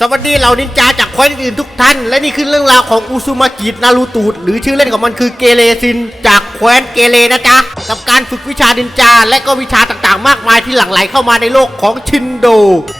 สวัสดีเหล่านินจาจากคว้นอื่นทุกท่าน และนี่คือเรื่องราวของอุซุมากินารูตูดหรือชื่อเล่นของมันคือเกเรซิน จากแคว้นเกเรนะจ๊ะ กับการฝึกวิชานินจา และก็วิชาต่างๆ มากมายที่หลั่งไหลเข้ามาในโลกของชินโด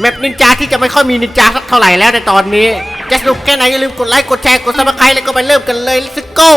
แมปนินจาที่จะไม่ค่อยมีนินจาสักเท่าไหร่แล้วในตอนนี้ จะสนุกแค่ไหนอย่าลืมกดไลค์กดแชร์กดซับสไครต์แล้วก็ไปเริ่มกันเลย let's go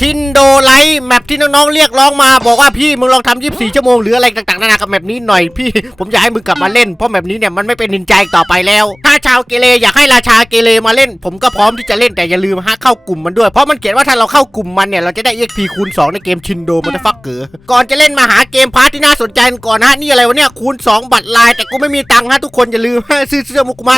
ชินโดไลท์แมปที่น้องๆเรียกร้องมา บอกว่าพี่มึงลองทำ24 ชั่วโมงหรืออะไรต่างๆนานากับแมปนี้หน่อยพี่ ผมอยากให้มึงกลับมาเล่นเพราะแมปนี้เนี่ยมันไม่เป็นนินจาอีกต่อไปแล้ว ถ้าชาวเกเรอยากให้ราชาเกเรมาเล่น ผมก็พร้อมที่จะเล่นแต่อย่าลืมฮะเข้ากลุ่มมันด้วยเพราะมันเขียนว่าถ้าเราเข้ากลุ่มมันเนี่ยเราจะได้ EXP คูณ2ในเกมชินโดมันจะฟักเก๋อก่อนจะเล่นมาหาเกมพาร์ทที่น่าสนใจก่อนฮะนี่อะไรวะเนี่ยคูณ 2 บัตรลาย แต่กูไม่มีตังค์ฮะทุกคนอย่าลืมซื้อเสื้อมุกมา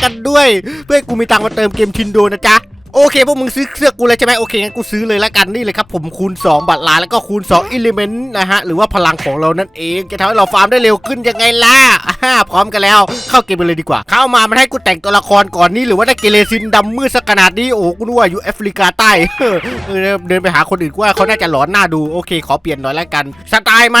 กันด้วย เพื่อให้กูมีตังค์มาเติมเกมชินโดนะจ๊ะ โอเคพวกมึงซื้อเสื้อกูเลยใช่ไหมโอเคงั้นกูซื้อเลยละกันนี่เลยครับผมคูณ 2 บัตรลายแล้วก็คูณ2อิเลเมนต์นะฮะหรือว่าพลังของเรานั่นเองจะทำให้เราฟาร์มได้เร็วขึ้นยังไงล่ะอ่าพร้อมกันแล้วเข้าเกมไปเลยดีกว่า เข้ามามันให้กูแต่งตัวละครก่อนนี่หรือว่าได้เกเรซินดำมืดสักขนาดนี้โอ้กูนึกว่าอยู่แอฟริกาใต้เออเดินไปหาคนอื่นกูว่าเขาน่าจะหลอนหน้าดูโอเค ขอเปลี่ยนหน่อยละกัน สไตล์มั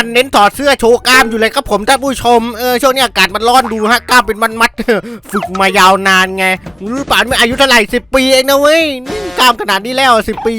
นเน้นถอดเสื้อโชว์กล้ามอยู่เลยครับผมท่านผู้ชมเออช่วงนี้อากาศมันร้อนดูฮะกล้ามเป็นมันมัดฝึกมายาวนานไงรู้ป่านไม่อายุเท่าไหร่สิปีเองนะเว้ยนี่กล้ามขนาดนี้แล้วสิปี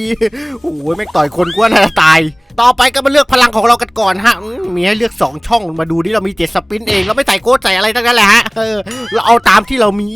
โอ้ยไม่ต่อยคนกูว่าน่าจะตาย ต่อไปก็มาเลือกพลังของเรากันก่อนฮะมีให้เลือก 2 ช่องมาดูดิเรามีเจ็ดสปินเองเราไม่ใส่โค้ดใส่อะไรทั้งนั้นแหละฮะเออเราเอาตามที่เรามี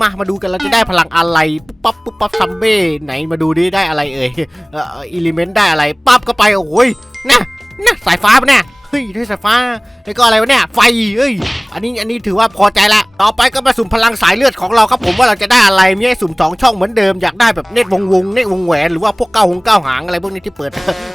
มามาดูกันเราจะได้พลังอะไรปุ๊บปั๊บปุ๊บปั๊บซัมเบ้ไหนมาดูดิได้อะไรเอ่ยเอออิเลเมนต์ได้อะไรปั๊บก็ไปโอ้ยน่ะน่ะสายฟ้าปะเนี่ย ฮ้ยได้สายฟ้าแล้วก็อะไรวะเนี่ยไฟเอ้ยอันนี้อันนี้ถือว่าพอใจละต่อไปก็มาสุ่มพลังสายเลือดของเราครับผมว่าเราจะได้อะไรมีให้สุ่มสองช่องเหมือนเดิมอยากได้แบบเนตวงวงเนตวงแหวนหรือว่าพวกเก้าหงเก้าหางอะไรพวกนี้ที่เปิด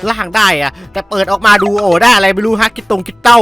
ล่างได้อะแต่เปิดออกมาดูโอ้ได้อะไรไม่รู้ฮะกิตตงกิตเต้า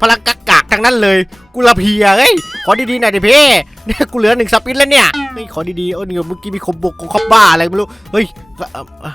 พลังกักกากทั้งนั้นเลยกุลาเพียเฮ้ยขอดีๆหน่อยดิเพ่เนี่ยกูเหลือหนึ่งสปินแล้วเนี่ยเฮ้ยขอดีๆโอ้นี่เมื่อกี้มีคมบกคอมบ้าอะไรไม่รู้เฮ้ย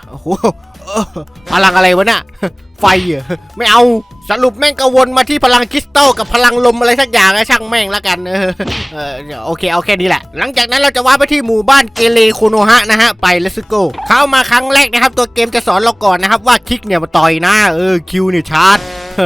โอ้โหพลังอะไรวะเนี่ยไฟเหรอไม่เอาสรุปแม่งกวนมาที่พลังคริสตัลกับพลังลมอะไรสักอย่างนะช่างแม่งละกันเออเดี๋ยวโอเคเอาแค่นี้แหละ หลังจากนั้นเราจะว่าไปที่หมู่บ้านเกเรโคโนฮะนะฮะไปเลสโกเข้ามาครั้งแรกนะครับ ตัวเกมจะสอนเราก่อนนะครับ ว่าคลิกเนี่ยมาต่อยนะเออคิวเนี่ยชาร์จ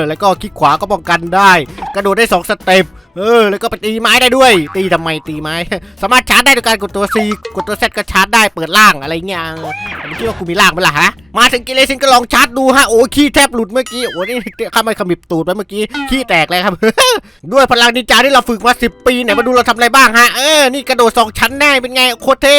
แล้วก็คลิกขวาก็ป้องกันได้ กระโดดได้สองสเต็ปเออ แล้วก็ไปตีไม้ได้ด้วย ตีทำไมตีไม้ สามารถชาร์จได้ด้วยการกดตัว C กดตัว Z ก็ชาร์จได้เปิดล่างอะไรเงี้ยผมคิดว่ากูมีล่างมั้ยล่ะฮะ มาถึงกิเลสินก็ลองชาร์จดูฮะ โอ้ขี้แทบหลุดเมื่อกี้ โอ้นี่ข้าไม่ขมิบตูดไปเมื่อกี้ ขี้แตกเลยครับ ด้วยพลังนินจาที่เราฝึกมา 10 ปีเนี่ยมาดูเราทำอะไรบ้างฮะ เออ นี่กระโดดสองชั้นได้เป็นไงโคตรเท่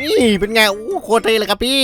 นี่เป็นไง โอ้โคตรเท่เลยครับพี่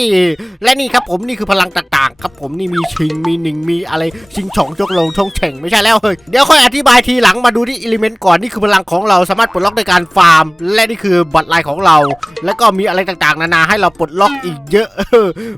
และนี่ครับผมนี่คือพลังต่างๆ ครับผมนี่มีชิงมีหนิงมีอะไรชิงช่องจกลงชงเฉ่งไม่ใช่แล้วเฮ้ยเดี๋ยวค่อยอธิบายทีหลังมาดูที่อิลเมนต์ก่อนนี่คือพลังของเราสามารถปลดล็อกในการฟาร์ม และนี่คือบัตรลายของเรา แล้วก็มีอะไรต่างๆ นานาให้เราปลดล็อกอีกเยอะ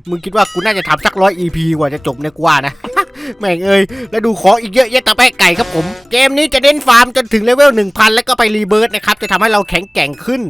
มึงคิดว่ากูน่าจะทำสักร้อย EP กว่าจะจบในกว่านะ แม่งเอ้ยแล้วดูของอีกเยอะแยะตะแปะไก่ครับผม เกมนี้จะเน้นฟาร์มจนถึงเลเวล1000 แล้วก็ไปรีเบิร์ตนะครับจะทำให้เราแข็งแกร่งขึ้น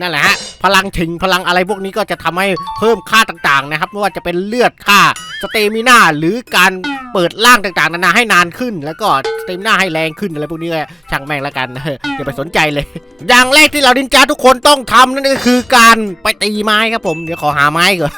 นั่นแหละฮะพลังถิงพลังอะไรพวกนี้ก็จะทำให้เพิ่มค่าต่างๆนะครับไม่ว่าจะเป็นเลือดค่าสเตมิน่าหรือการเปิดร่างต่างๆนานาให้นานขึ้น แล้วก็สเตมิน่าให้แรงขึ้นอะไรพวกนี้ช่างแม่งละกันอย่าไปสนใจเลย อย่างแรกที่เราดินจาทุกคนต้องทำนั่นก็คือการไปตีไม้ครับผมเดี๋ยวขอหาไม้ก่อน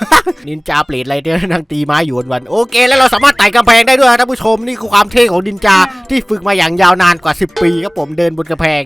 นินจาเปรตอะไรเนี่ยนั่งตีไม้อยู่วันๆโอเค แล้วเราสามารถไต่กำแพงได้ด้วยนะท่านผู้ชมนี่คือความเท่ของนินจาที่ฝึกมาอย่างยาวนานกว่า 10 ปีครับผมเดินบนกำแพง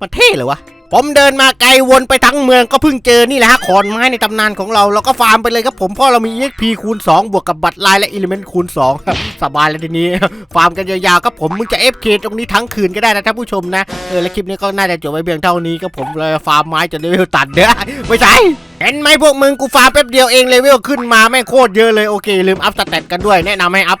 มันเท่เหรอวะผมเดินมาไกลวนไปทั้งเมืองก็เพิ่งเจอนี่แหละฮะขอนไม้ในตำนานของเราเราก็ฟาร์มไปเลยครับผมเพราะเรามี EXP คูณ 2 บวกกับบัตรลายและอิเลเมนต์คูณ 2 สบายแล้วทีนี้ ฟาร์มกันยาวๆครับผมมึงจะ FK ตรงนี้ทั้งคืนก็ได้นะท่านผู้ชมนะเออและคลิปนี้ก็น่าจะจบไว้เพียงเท่านี้ก็ผมเลยฟาร์มไม้จนเลเวลตัดเด้อไม่ใช่เห็นไหมพวกมึงกูฟาร์มแป๊บเดียวเองเลเวลขึ้นมาแม่งโคตรเยอะเลยโอเค ลืมอัพสเตตกันด้วย แนะนำให้อัพ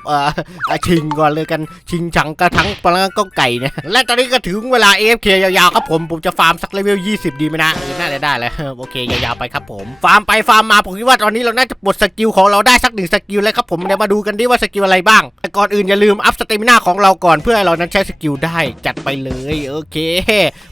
เอ่อชิงก่อนเลยกันชิงชังกระทั้งปลังก็ไก่เนี่ยและตอนนี้ก็ถึงเวลา AFK ยาวๆครับผมผมจะฟาร์มสักเลเวล20 ดีไหมนะน่าจะได้แล้วโอเคยาวๆไปครับผมฟาร์มไปฟาร์มมาผมคิดว่าตอนนี้เราน่าจะปลดสกิลของเราได้สักหนึ่งสกิลแล้วครับผมเดี๋ยวมาดูกันดิว่าสกิลอะไรบ้างแต่ก่อนอื่นอย่าลืมอัพสเตมินาของเราก่อนเพื่อให้เรานั้นใช้สกิลได้จัดไปเลยโอเค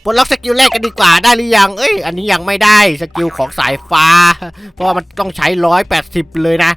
ปลดล็อกสกิลแรกกันดีกว่าได้หรือยังเอ้ยอันนี้ยังไม่ได้สกิลของสายฟ้าเพราะว่ามันต้องใช้180เลยนะ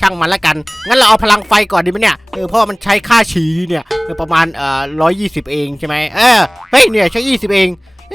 ช่างมันละกัน งั้นเราเอาพลังไฟก่อนดีไหมเนี่ยเออเพราะว่ามันใช้ค่าฉีเนี่ยประมาณเอ่อ120เองใช่ไหมเออเฮ้ยเนี่ยใช้20เองเอง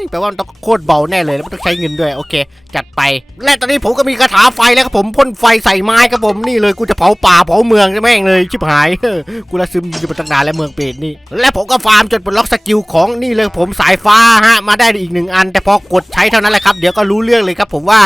แปลว่ามันต้องโคตรเบาแน่เลยแล้วมันต้องใช้เงินด้วยโอเค จัดไป และตอนนี้ผมก็มีคาถาไฟแล้วครับผมพ่นไฟใส่ไม้ครับผมนี่เลยกูจะเผาป่าเผาเมืองแม่งเลยชิบหายเออกูละซึมอยู่มาตั้งนานแล้วเมืองเป็ดนี่ และผมก็ฟาร์มจนปลดล็อกสกิลของนี่เลยผมสายฟ้าฮะมาได้อีกหนึ่งอัน แต่พอกดใช้เท่านั้นแหละครับเดี๋ยวก็รู้เรื่องเลยครับผมว่า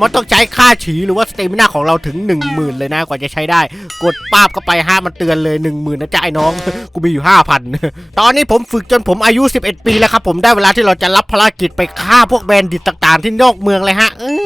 มันต้องใช้ค่าฉีหรือว่าสเตมินาของเราถึง 1 0,000 เลยนะกว่าจะใช้ได้ กดป้าบเข้าไปฮะมันเตือนเลย 1 0,000นะจ๊ะไอ้น้องกูมีอยู่ 5,000 ตอนนี้ผมฝึกจนผมอายุ 11 ปีแล้วครับผมได้เวลาที่เราจะรับภารกิจไปฆ่าพวกแบนดิตต่างๆ ที่นอกเมืองเลยฮะเออ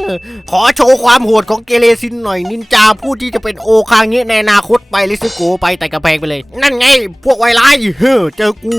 ขอโชว์ความโหดของเกเรซินหน่อยนินจาผู้ที่จะเป็นโอคางเงะในอนาคตไปลิซึโกไปแต่กระแพงไปเลย นั่นไง พวกไวร้ายเฮ้อเจอกู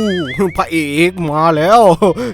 พระเอกมาแล้ว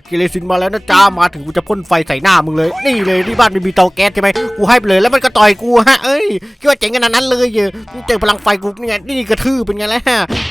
เกเรซินมาแล้วนะจ้ามาถึงกูจะพ่นไฟใส่หน้ามึงเลย นี่เลยที่บ้านมันมีเตาแก๊สใช่ไหมกูให้ไปเลยแล้วมันก็ต่อยกูฮะเอ้ยคิดว่าเจ๋งขนาดนั้นเลยเออเจอพลังไฟกูนี่ไงนี่กระทืบเป็นไงล่ะ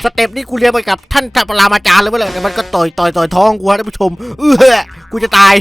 สเต็ปนี่กูเรียนไปกับท่านท่านปรามาจารย์เลยเว้ยเลยแต่มันก็ต่อยต่อยต่อยท้องกูฮะท่านผู้ชมเออกูจะตาย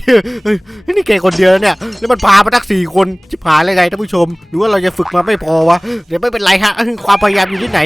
นี่แกคนเดียวเนี่ยแล้วมันพามาตั้งสี่คนชิบหายเลยไงท่านผู้ชม หรือว่าเราจะฝึกมาไม่พอวะ เดี๋ยวไม่เป็นไรฮะ ความพยายามอยู่ที่ไหน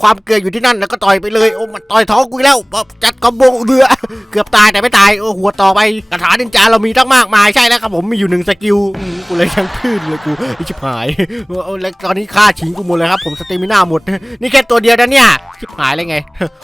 ความเกลืออยู่ที่นั่นแล้วก็ต่อยไปเลย โอ้มันต่อยท้องกูอีกแล้ว จัดกระโบงเรือเกือบตายแต่ไม่ตาย โอ้หัวต่อไปคาถาดินจาเรามีตั้งมากมายใช่แล้วครับผมมีอยู่หนึ่งสกิลอืมกูเลยยังขึ้นเลยกูอิชิบหายเออแล้วตอนนี้ค่าชิงกูหมดเลยครับผมสเตมิน่าหมด นี่แค่ตัวเดียวนะเนี่ยชิบหายเลยไง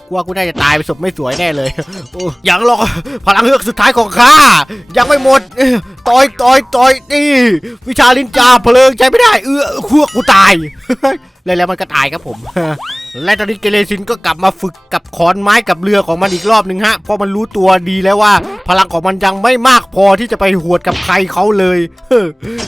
กูว่ากูน่าจะตายไปศพไม่สวยแน่เลยโอ้ยังหรอกพลังเฮือกสุดท้ายของข้ายังไม่หมดต่อยต่อยต่อยนี่วิชาลินจาเพลิงใช้ไม่ได้ เออพวกกูตาย แล้วแล้วมันก็ตายครับผม และตอนนี้เกเรซินก็กลับมาฝึกกับขอนไม้กับเรือของมันอีกรอบหนึ่งฮะ เพราะมันรู้ตัวดีแล้วว่า พลังของมันยังไม่มากพอที่จะไปหวดกับใครเขาเลย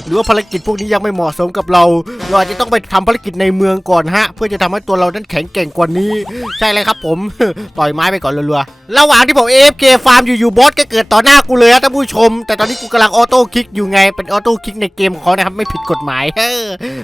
หรือว่าภารกิจพวกนี้ยังไม่เหมาะสมกับเรา เราอาจจะต้องไปทำภารกิจในเมืองก่อนฮะ เพื่อจะทำให้ตัวเรานั้นแข็งแกร่งกว่านี้ ใช่เลยครับผมต่อยไม้ไปก่อนรัวๆ ระหว่างที่ผม AFK ฟาร์มอยู่ๆบอสก็เกิดต่อหน้ากูเลยฮะท่านผู้ชม แต่ตอนนี้กูกำลังออโต้คลิกอยู่ไง เป็นออโต้คลิกในเกมของเขานะครับ ไม่ผิดกฎหมาย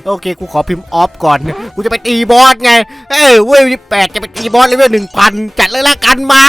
โอเค กูขอพิมพ์ออฟก่อน กูจะไปตีบอสไง เออเว้ยมีแปดจะไปตีบอสเลเวลหนึ่งพันจัดเลยละกันมา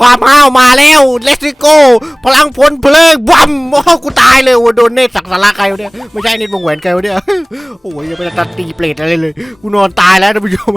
ความห้าวมาแล้วเลสซิโกพลังพลเพลิงบัมโอ้กูตายเลยโอ้โดนเนตสักสาราใครวะเนี่ยไม่ใช่เนตวงแหวนใครวะเนี่ยโอ้ยยังไม่ได้ตัดตีเปรตอะไรเลยกูนอนตายแล้วท่านผู้ชม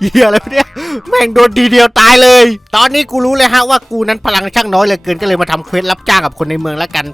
เฮียอะไรเนี่ยแม่งโดนทีเดียวตายเลย ตอนนี้กูรู้เลยฮะว่ากูนั้นพลังช่างน้อยเหลือเกินก็เลยมาทำเควสรับจ้างกับคนในเมืองแล้วกัน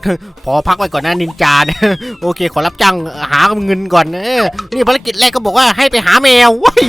พอพักไว้ก่อนนะนินจาเนี่ยโอเค ขอรับจ้างหาเงินก่อนเออนี่ภารกิจแรกก็บอกว่าให้ไปหาแมวว้ย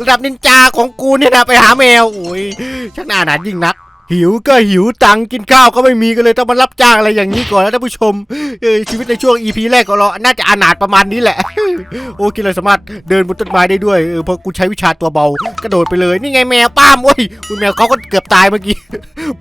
ระดับนินจาของกูเนี่ยนะไปหาแมวโอ้ยช่างน่าหนายิ่งนัก หิวก็หิวตังค์กินข้าวก็ไม่มีก็เลยต้องมารับจ้างอะไรอย่างนี้ก่อนแล้วท่านผู้ชมเออชีวิตในช่วง EP แรกของเราน่าจะอนาถประมาณนี้แหละ โอเคเลยสามารถเดินบนต้นไม้ได้ด้วยเออเพราะกูใช้วิชาตัวเบากระโดดไปเลยนี่ไงแมวป้ามโอ้ยคุณแมวเขาก็เกือบตายเมื่อกี้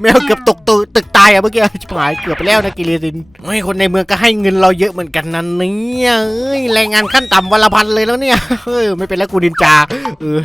แมวเกือบตกตึกตึกตายอะเมื่อกี้ชิบหายเกือบไปแล้วนะกิเลสินเฮ้ยคนในเมืองก็ให้เงินเราเยอะเหมือนกันนะเนี่ยเอ้ยแรงงานขั้นต่ำวันละพันเลยแล้วเนี่ยเออไม่เป็นแล้วกูดินจาเออ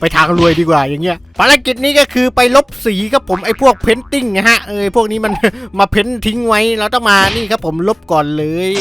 ไปทางรวยดีกว่าอย่างเงี้ยภารกิจนี้ก็คือไปลบสีครับผมไอ้พวกเพนติ้งนะฮะเออพวกนี้มัน มาเพ้นทิ้งไว้เราต้องมานี่ครับผมลบก่อนเลย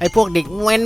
ไอ้พวกเด็กเว้น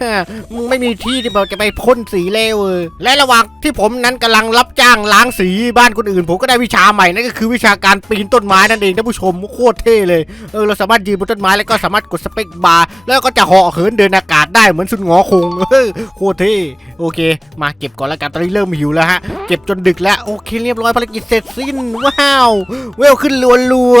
มึงไม่มีที่ที่จะไปพ่นสีเลวเออและระหว่างที่ผมนั้นกำลังรับจ้างล้างสีบ้านคนอื่น ผมก็ได้วิชาใหม่นั่นก็คือวิชาการปีนต้นไม้นั่นเองท่านผู้ชมโคตรเท่เลยเออเราสามารถยืนบนต้นไม้แล้วก็สามารถกดสเปคบาร์แล้วก็จะเหาะเหินเดินอากาศได้เหมือนสุนงอคงเออโคตรเท่โอเค มาเก็บก่อนแล้วกันตอนนี้เริ่มหิวแล้วฮะเก็บจนดึกแล้วโอเคเรียบร้อยภารกิจเสร็จสิ้นว้าวเวลขึ้นรัว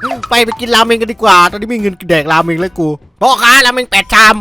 ๆไปไปกินราเมงกันดีกว่า ตอนนี้มีเงินแดกราเมงแล้วกูพ่อค้าราเมงแปดชาม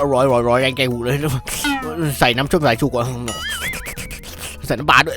อร่อยอร่อยอร่อยแรงแกงหูเลย ใส่น้ำช่วงใส่ชูก่อน ใส่น้ำปลาด้วย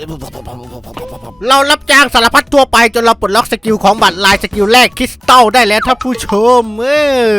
เรารับจ้างสารพัดทั่วไปจนเราปลดล็อกสกิลของบัตรลายสกิลแรกคริสตัลได้แล้วท่านผู้ชมเออ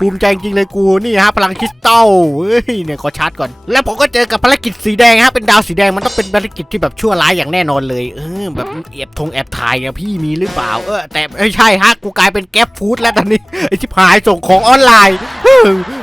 ภูมิใจจริงเลยกูนี่ฮะพลังคริสตัลเฮ้ยเนี่ยขอชาร์จก่อน แล้วผมก็เจอกับภารกิจสีแดงฮะเป็นดาวสีแดงมันต้องเป็นภารกิจที่แบบชั่วร้ายอย่างแน่นอนเลยเออแบบแอบทงแอบถ่ายอะพี่มีหรือเปล่าเออแต่ไม่ใช่ฮะกูกลายเป็นแก๊ปฟู้ดแล้วตอนนี้ไอชิบหายส่งของออนไลน์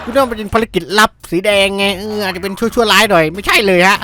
คุณต้องเป็นภารกิจลับสีแดงไงเอออาจจะเป็นชั่วชั่วๆร้ายหน่อยไม่ใช่เลยฮะ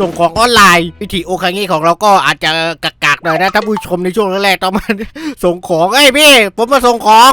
ส่งของออนไลน์วิธีโอคางิของเราก็อาจจะกากๆหน่อยนะถ้าผู้ชมในช่วงแรกๆต้องมาส่งของไอ้พี่ผมมาส่งของ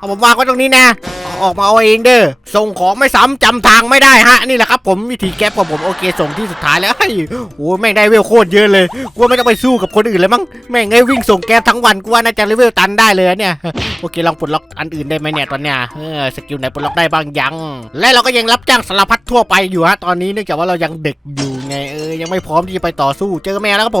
เอาผมวางไว้ตรงนี้นะเอาออกมาเอาเองเด้อส่งของไม่ซ้ำจำทางไม่ได้ฮะนี่แหละครับผมวิธีแก๊ปของผมโอเคส่งที่สุดท้ายแล้วเฮ้ยโอ้แม่งได้เวลโคตรเยอะเลยกูว่าไม่ต้องไปสู้กับคนอื่นเลยมั้งแม่งไอ้วิ่งส่งแก๊ปทั้งวันกูว่าน่าจะเลเวลตันได้เลยเนี่ย โอเคลองปลดล็อกอันอื่นได้ไหมเนี่ยตอนเนี้ยเออสกิลไหนปลดล็อกได้บ้างยัง และเราก็ยังรับจ้างสารพัดทั่วไปอยู่ฮะตอนนี้เนื่องจากว่าเรายังเด็กอยู่ไง ออยังไม่พร้อมที่จะไปต่อสู้ เจอแมวแล้วครับผ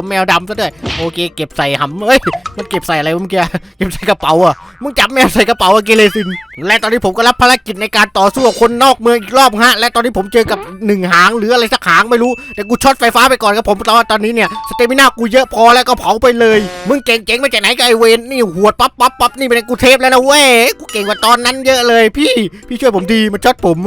มแมวดำซะด้วยโอเค เก็บใส่หำเอ้ยมันเก็บใส่อะไรเมื่อกี้เก็บใส่กระเป๋าอะมึงจับแมวใส่กระเป๋าอะเกเรซินและตอนนี้ผมก็รับภารกิจในการต่อสู้กับคนนอกเมืองอีกรอบฮะและตอนนี้ผมเจอกับหนึ่งหางหรืออะไรสักหางไม่รู้แต่กูช็อตไฟฟ้าไปก่อนครับผมตอนตอนนี้เนี่ยสเตมิน่ากูเยอะพอแล้วก็เผาไปเลย มึงเก่งเจ๋งมาจากไหนกับไอเวนนี่หัวดปั๊บปั๊บปั๊บนี่เป็นกูเทพแล้วนะเว้ยกูเก่งกว่าตอนนั้นเยอะเลยพี่ พี่ช่วยผมดีมันช็อตผม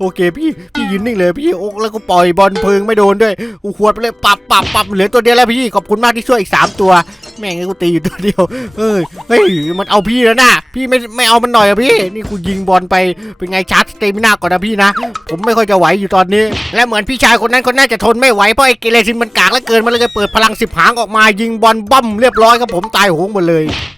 โอเคพี่พี่ยืนนิ่งเลยพี่โอ้แล้วก็ปล่อยบอลเพลิงไม่โดนด้วยกูขวดไปเลยปับปับปับเหลือตัวเดียวแล้วพี่ขอบคุณมากที่ช่วยอีกสามตัว แม่งไอ้กูตีอยู่ตัวเดียวเอ้ยเฮ้ยมันเอาพี่แล้วนะพี่ไม่ไม่เอามันหน่อยอะพี่ นี่กูยิงบอลไปเป็นไงชาร์จสเตมินาก่อนนะพี่นะ ผมไม่ค่อยจะไหวอยู่ตอนนี้ และเหมือนพี่ชายคนนั้นคนน่าจะทนไม่ไหวเพราะไอ้เกเรซินมันกากแล้วเกินมันเลยเปิดพลังสิบหางออกมายิงบอลบั้มเรียบร้อยครับผมตายโหงหมดเลย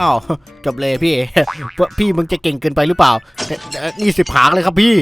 อ้าวจบเลยพี่ พี่มึงจะเก่งเกินไปหรือเปล่านี่สิบหางเลยครับพี่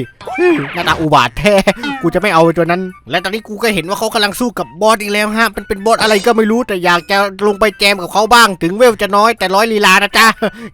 หน้าตาอุบาทแท้กูจะไม่เอาตัวนั้น และตอนนี้กูก็เห็นว่าเขากำลังสู้กับบอสอีกแล้วฮะมันเป็นบอสอะไรก็ไม่รู้แต่อยากจะลงไปแจมกับเขาบ้างถึงเวลจะน้อยแต่ร้อยลีลานะจ๊ะ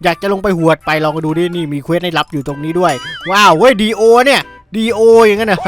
อยากจะลงไปหวดไปลองดูดินี่มีเควสให้รับอยู่ตรงนี้ด้วย ว้าวเว้ยดีโอเนี่ยดีโออย่างนั้นเหรอ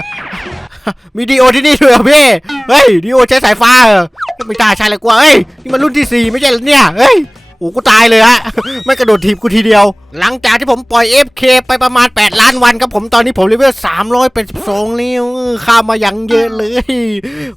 มีดีโอที่นี่ด้วยเหรอพี่ เฮ้ยดีโอใช้สายฟ้าเหรอไม่ตาใช่เลยกว่าเฮ้ยนี่มันรุ่นที่สี่ไม่ใช่เหรอเนี่ย เฮ้ย อ้กูตายเลยฮะ ไม่กระโดดถีบกูทีเดียว หลังจากที่ผมปล่อย FK ไปประมาณ 8 ล้านวันครับผมตอนนี้ผมเลเวล300เป็นสองแล้วข้ามมาอย่างเยอะเลย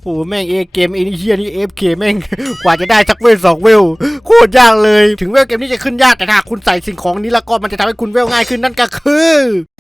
โอ้แม่งเอเกมเอนี่เฮียนี่ FK แม่งกว่าจะได้สักเวลสองเวลโคตรยากเลย ถึงเวลเกมนี้จะขึ้นยากแต่ถ้าคุณใส่สิ่งของนี้แล้วก็มันจะทำให้คุณเวลง่ายขึ้นนั่นก็คือ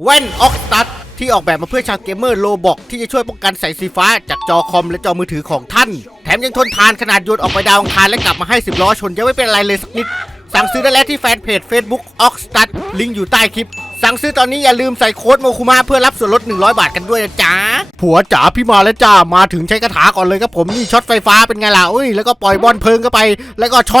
แว่นออกตัด ที่ออกแบบมาเพื่อชาวเกมเมอร์โลบอกที่จะช่วยป้องกันแสงสีฟ้าจากจอคอมและจอมือถือของท่าน แถมยังทนทานขนาดโยนออกไปดาวอังคารและกลับมาให้ 10 ล้อชนยังไม่เป็นไรเลยสักนิด สั่งซื้อได้แล้วที่แฟนเพจ Facebook o x s t a r ลิงก์อยู่ใต้คลิป สั่งซื้อตอนนี้อย่าลืมใส่โค้ดโมคุมาเพื่อรับส่วนลด 100 บาทกันด้วยนะจ๊ะผัวจ๋าพี่มาแล้วจ้ามาถึงใช้คาถาก่อนเลยครับผมนี่ช็อตไฟฟ้าเป็นไงล่ะเอ้ยแล้วก็ปล่อยบอลเพลิงเข้าไป แล้วก็ช็อ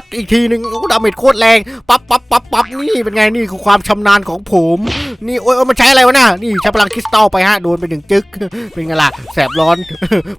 ตอีกทีหนึ่งโอ้ดาเมจโคตรแรงปั๊บปั๊บปั๊บปั๊บนี่เป็นไงนี่คือความชำนาญของผม นี่โอ้ยโอ้ยมันใช้อะไรวะน่ะนี่ใช้พลังคริสตัลไปฮะโดนไปหนึ่งจึ๊กเป็นไงล่ะแสบร้อน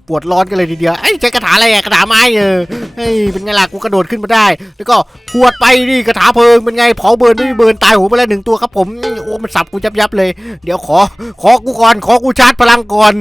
ปวดร้อนกันเลยทีเดียวไอ้ใช้คาถาอะไรอะคาถาไม้เออเฮ้ยเป็นไงล่ะกูกระโดดขึ้นมาได้ แล้วก็หวดไปนี่คาถาเพลิงเป็นไงเผาเบิร์นไม่เบิร์นตายหัวไปแล้วหนึ่งตัวครับผม อ้มันสับกูยับยับเลย เดี๋ยวขอ ขอกูก่อน ขอกูชาร์จพลังก่อน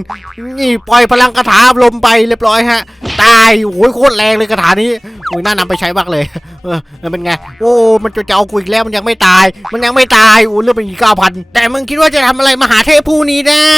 นี่ปล่อยพลังคาถาลมไปเรียบร้อยฮะ ตายโอ้ยโคตรแรงเลยคาถานี้โอ้ยน่านำไปใช้มากเลย เออมันเป็นไง โอ้ มันจะจะเอากูอีกแล้วมันยังไม่ตาย มันยังไม่ตายโอ้เลือดเป็นอีกเก้าพันแต่มึงคิดว่าจะทำอะไรมหาเทพผู้นี้ได้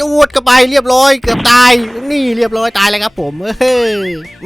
จูดก็ไปเรียบร้อยเกือบตาย นี่เรียบร้อยตายเลยครับผมเฮ้ย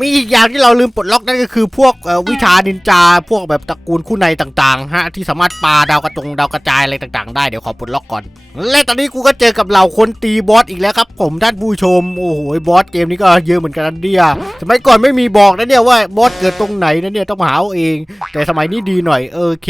มีอีกอย่างที่เราลืมปลดล็อกนั่นก็คือพวกวิชานินจาพวกแบบตระกูลคู่ในต่างๆฮะที่สามารถปาดาวกระจงดาวกระจายอะไรต่างๆได้เดี๋ยวขอปลดล็อกก่อน และตอนนี้กูก็เจอกับเหล่าคนตีบอสอีกแล้วครับ ผมท่านผู้ชม โอ้โหบอสเกมนี้ก็เยอะเหมือนกันนะเนี่ยสมัยก่อนไม่มีบอกนะเนี่ยว่าบอสเกิดตรงไหนนะเนี่ยต้องหาเอาเอง แต่สมัยนี้ดีหน่อยเออโอเค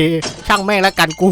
ช่างแม่งแล้วกันกู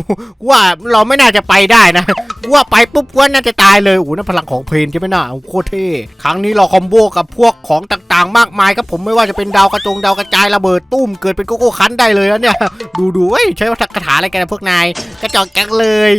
ว่าเราไม่น่าจะไปได้นะ กูว่าไปปุ๊บกูว่าน่าจะตายเลยโอ้โหนั่นพลังของเพลนใช่ไหมน่ะโคตรเท่ครั้งนี้เราคอมโบกับพวกของต่างๆ มากมายครับผมไม่ว่าจะเป็นดาวกระจงดาวกระจายระเบิดตุ้มเกิดเป็นโกโก้คันได้เลยนะเนี่ย ดูดูเว้ยใช้คาถาอะไรกันนะพวกนายกระจอกแก๊กเลย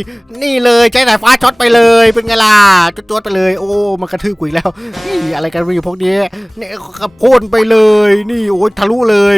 นี่เลยใช้สายฟ้าช็อตไปเลยเป็นไงล่ะจวดๆไปเลย โอ้มันกระทืบกูอีกแล้วนี่อะไรกันอยู่พวกนี้เนี่ยกระโพ่นไปเลย นี่โอ้ยทะลุเลย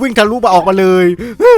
วิ่งทะลุมาออกมาเลย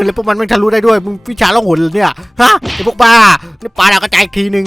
แล้วพวกมันไม่ทะลุได้ด้วยมึงวิชาล่องหนเหรอเนี่ยฮะไอพวกบ้านี่ปาดาวกระจายอีกทีหนึ่ง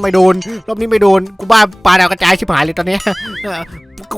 ไม่โดน รอบนี้ไม่โดน กูบ้าปลาดาวกระจายชิบหายเลยตอนนี้ย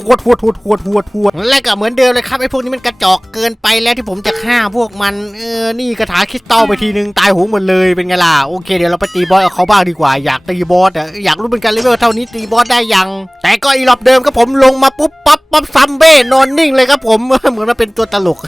หวดหวดหวดหวดหวดหวดและก็เหมือนเดิมเลยครับไอ้พวกนี้มันกระจอกเกินไปแล้วที่ผมจะฆ่าพวกมัน เออ นี่กระถาคริสตัลไปทีนึงตายหูหมดเลยเป็นไงล่ะ โอเคเดี๋ยวเราไปตีบอสเขาบ้างดีกว่า อยากตีบอสอะอยากรู้เป็นกันเลเวลเท่านี้ตีบอสได้ยัง แต่ก็อีรอบเดิมครับผมลงมาปุ๊บปั๊บปั๊บซัมเบ้นอนนิ่งเลยครับผม เหมือนมาเป็นตัวตลก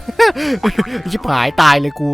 ชิบหายตายเลยกู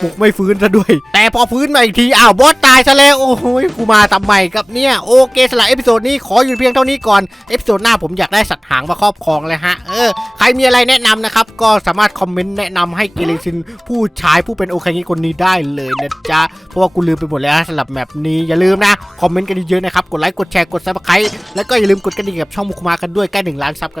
ปลุกไม่ฟื้นซะด้วย แต่พอฟื้นมาอีกทีอ้าวบอสตายซะแล้ว โอ้โหกูมาทำไมครับเนี่ยโอเคสำหรับเอพิโซดนี้ขออยู่เพียงเท่านี้ก่อนเอพิโซดหน้าผมอยากได้สัตว์หางมาครอบครองเลยฮะเออใครมีอะไรแนะนำนะครับก็สามารถคอมเมนต์แนะนำให้เกเรซินผู้ชายผู้เป็นโอเคงี้คนนี้ได้เลยนะจ๊ะเพราะว่ากูลืมไปหมดแล้วสำหรับแมปนี้อย่าลืมนะคอมเมนต์กันเยอะๆนะครับกดไลค์กดแชร์กดซับสไครต์แล้วก็อย่าลืมกดกระดิ่งกับช่องมุกมากันด้วยใกล้หนึ่งล้านซับกั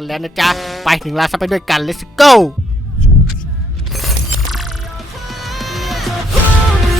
นแล้วนะจ๊ะไปหนึ่งล้านซับไปด้วยกัน let's go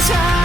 time